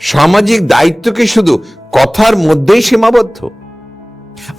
সামাজিক দায়িত্বকে শুধু কথার মধ্যেই সীমাবদ্ধ।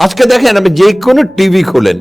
আজকে দেখেন আপনি যে কোনো টিভি খোলেন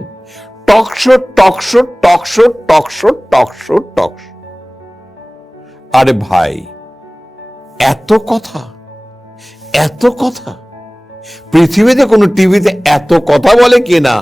talk show talk show talk show talk show talk show talk show আরে ভাই, এত কথা এত কথা। পৃথিবীতে কোনো টিভিতে এত কথা বলে কিনা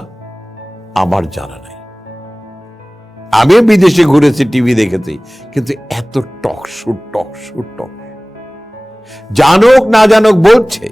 আমার জানা নাই। আমি বিদেশে ঘুরেছি, টিভি দেখেছি, কিন্তু এত টকশো টকশো টক জানুক না জানুক বলছে।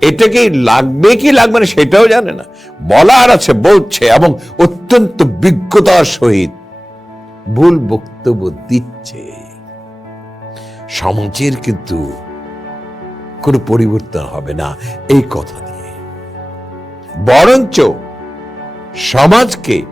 এটাকে লাগবে কি লাগবে না সেটাও জানে না। বলার আছে, বলছে, এবং অত্যন্ত বিজ্ঞতার সহিত ভুল বক্তব্য দিচ্ছে। সমাজের কিন্তু কোনো পরিবর্তন হবে না এই কথা দিয়ে। বরঞ্চ সমাজকে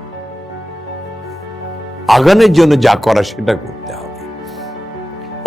আগানোর জন্য যা করা সেটা করতে হবে।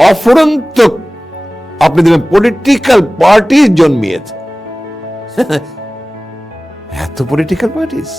অফুরন্ত আপনি দেখবেন পলিটিক্যাল পার্টি জন্মিয়েছে। এত পলিটিক্যাল পার্টিস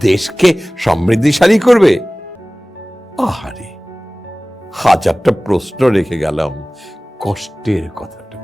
দেশকে সমৃদ্ধিশালী করবে? আহারে হাজারটা প্রশ্ন রেখে গেলাম। কষ্টের কথাটা।